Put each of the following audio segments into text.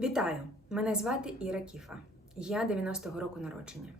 Вітаю! Мене звати Іра Кіфа. Я 90-го року народження.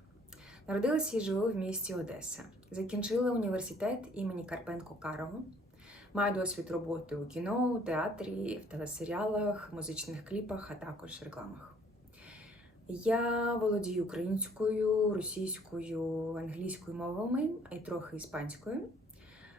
Народилася і живу в місті Одеса. Закінчила університет імені Карпенко Карого. Маю досвід роботи у кіно, у театрі, в телесеріалах, музичних кліпах, а також рекламах. Я володію українською, російською, англійською мовами, й трохи іспанською.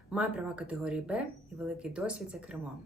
Маю права категорії Б і великий досвід за кермом.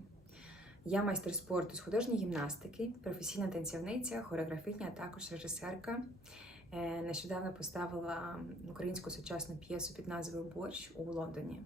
Я майстер спорту з художньої гімнастики, професійна танцівниця, хореографітня, а також режисерка. Е, Нещодавно поставила українську сучасну п'єсу під назвою Борщ у Лондоні.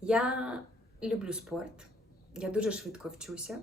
Я люблю спорт, я дуже швидко вчуся.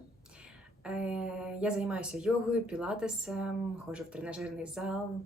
Е, Я займаюся йогою, пілатесом, ходжу в тренажерний зал,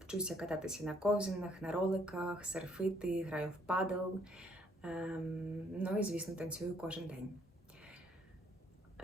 вчуся кататися на ковзанах, на роликах, серфити, граю в падл. Ем, Ну і, звісно, танцюю кожен день.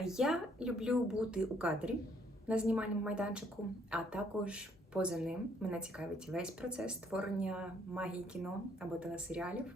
Я люблю бути у кадрі на знімальному майданчику, а також поза ним мене цікавить весь процес створення магії кіно або телесеріалів.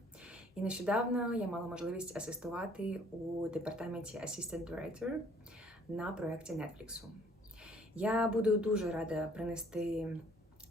І нещодавно я мала можливість асистувати у департаменті Assistant Director на проєкті Netflix. Я буду дуже рада принести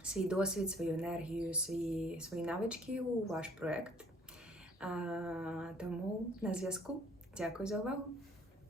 свій досвід, свою енергію, свої, свої навички у ваш проєкт. Тому на зв'язку. Дякую за увагу.